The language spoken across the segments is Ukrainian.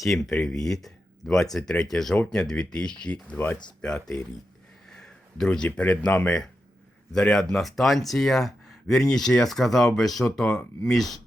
Всім привіт! 23 жовтня 2025 рік. Друзі, перед нами зарядна станція. Вірніше, я сказав би, що то між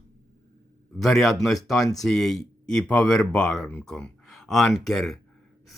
зарядною станцією і павербанком. Анкер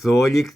Solix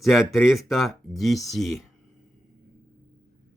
C300 DC.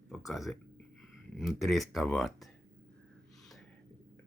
Показує. Ну, 300 Вт.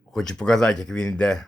Хочу показати, як він йде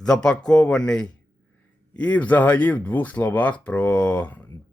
запакований. І взагалі в двох словах про,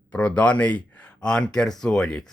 про даний Анкер Solix.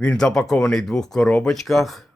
Він запакований в двох коробочках.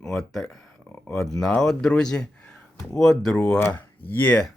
От, одна, от, друзі. От друга. Є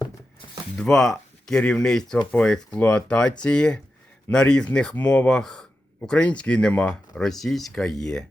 два керівництва по експлуатації на різних мовах. Української нема, російська є.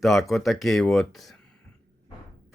Так, отакий от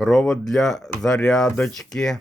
провод для зарядочки.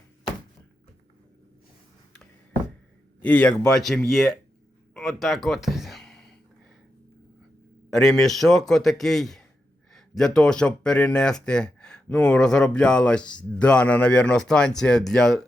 І як бачимо, є отак от ремішок отакий для того, щоб перенести. Ну, розроблялась дана, навірно, станція для,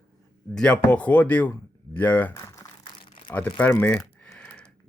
для походів. Для... А тепер ми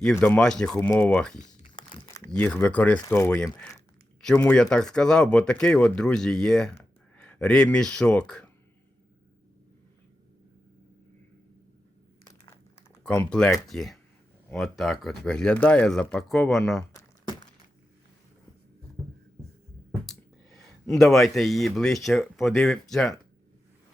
і в домашніх умовах їх використовуємо. Чому я так сказав? Бо такий от, друзі, є ремішок. В комплекті. Отак от виглядає, запаковано. Ну, Давайте її ближче подивимося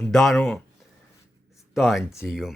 дану станцію.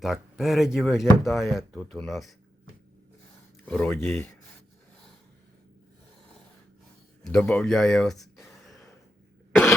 Так, переді виглядає. Тут у нас вроді добавляє ос...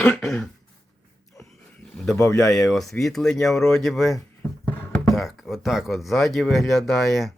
добавляє освітлення вроді би. Так, отак от ззаді виглядає.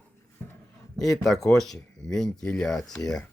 І також вентиляція.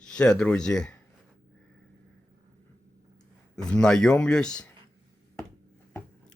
Ще, друзі, знайомлюсь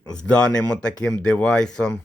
з даним таким девайсом.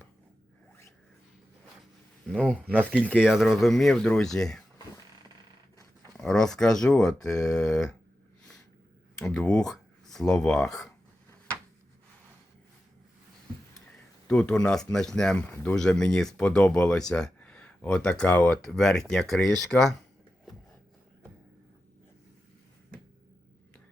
Ну, наскільки я зрозумів, друзі, розкажу от е, двох словах. Тут у нас почнемо, дуже мені сподобалося отака от верхня кришка.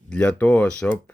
Для того, щоб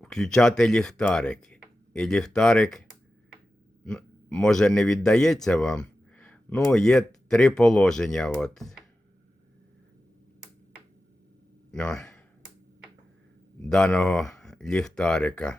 включати ліхтарик. І ліхтарик, може, не віддається вам. Ну, є три положення. От. Ну, даного ліхтарика.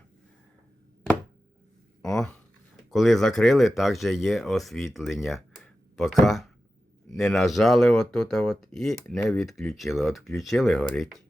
О, коли закрили, також є освітлення. Поки не нажали отут от і не відключили. От включили, горить.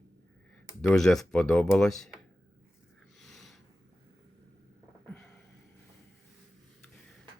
Дуже сподобалось.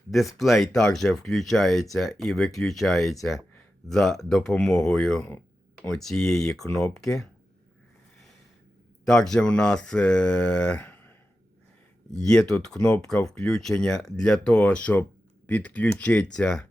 Дисплей також включається і виключається за допомогою оцієї кнопки. Також в нас е, є тут кнопка включення для того, щоб підключитися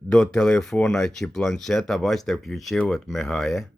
до телефона чи планшета. Бачите, включив, от мигає.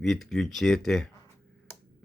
Відключити.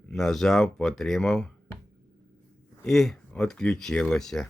Нажав, потримав і відключилося.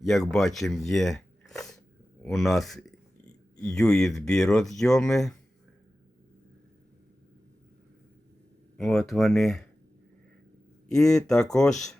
Як бачимо, є у нас USB розйоми. От вони. І також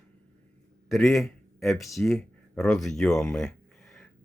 три FC розйоми.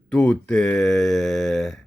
Тут е,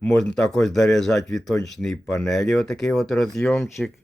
можна також заряджати від сонячної панелі. Отакий от розйомчик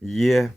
є.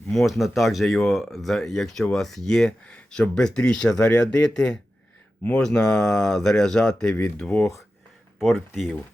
Можна також його, якщо у вас є, щоб швидше зарядити, можна заряджати від двох портів.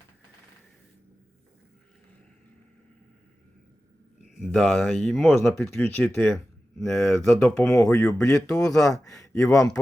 Да, і можна підключити за допомогою Bluetooth, і вам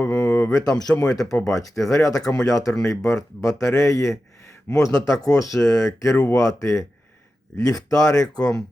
ви там що можете побачити? Заряд акумуляторної батареї. Можна також е, керувати ліхтариком.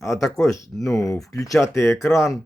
А також ну, включати екран.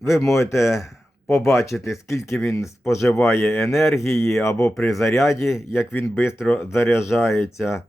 Ви можете побачити, скільки він споживає енергії або при заряді, як він швидко заряджається.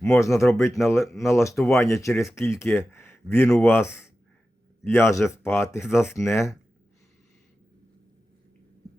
Можна зробити нал- налаштування, через скільки він у вас ляже спати, засне.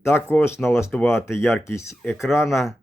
Також налаштувати яркість екрана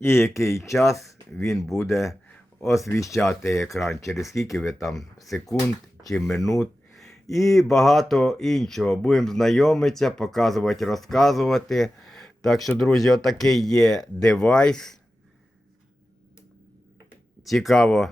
і який час він буде освіщати екран, через скільки ви там секунд чи минут. І багато іншого. Будемо знайомитися, показувати, розказувати. Так що, друзі, отакий є девайс. Цікаво.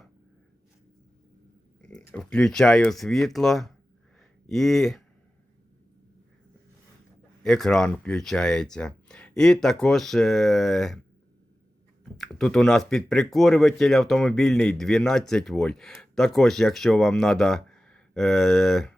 Включаю світло і екран включається. І також е, тут у нас підприкурюватель автомобільний 12 вольт. Також, якщо вам треба е,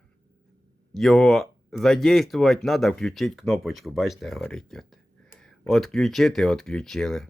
його задействувати, треба включити кнопочку. Бачите, горить. От. Отключити, отключили.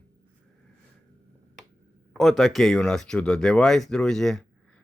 Отакий у нас чудо девайс, друзі.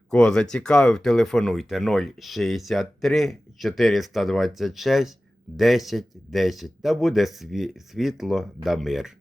Кого зацікавив, телефонуйте 063 426 10 10. Та буде світло да мир.